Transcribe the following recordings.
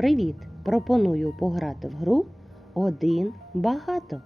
Привіт! Пропоную пограти в гру один багато.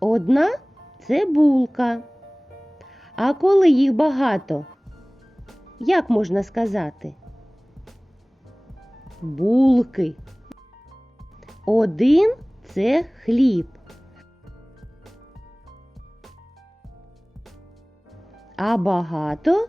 Одна це булка. А коли їх багато, як можна сказати? Булки. Один це хліб. А багато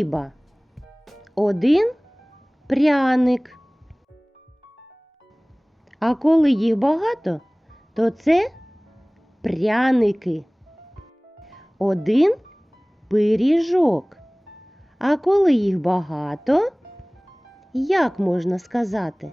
хліба. Один пряник. А коли їх багато, то це пряники. Один пиріжок. А коли їх багато, як можна сказати?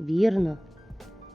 Вірно,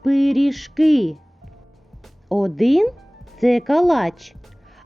пиріжки. Один це калач.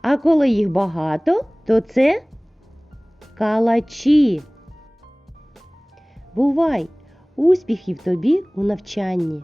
А коли їх багато, то це калачі. Бувай! Успіхів тобі у навчанні!